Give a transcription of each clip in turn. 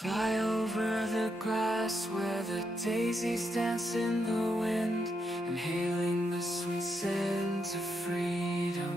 Fly over the grass where the daisies dance in the wind, inhaling the sweet scent of freedom.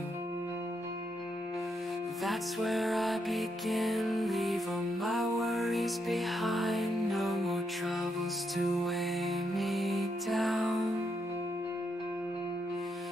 That's where I begin, leave all my worries behind, no more troubles to weigh me down.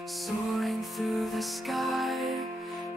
Soaring through the sky,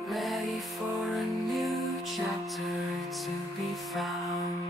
ready for a new chapter to be found.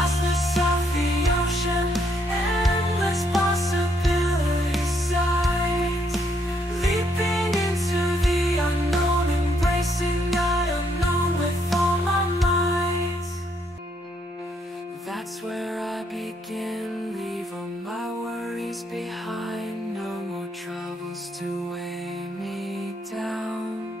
That's where I begin, leave all my worries behind, no more troubles to weigh me down.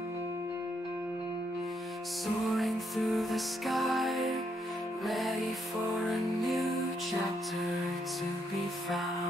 Soaring through the sky, ready for a new chapter to be found.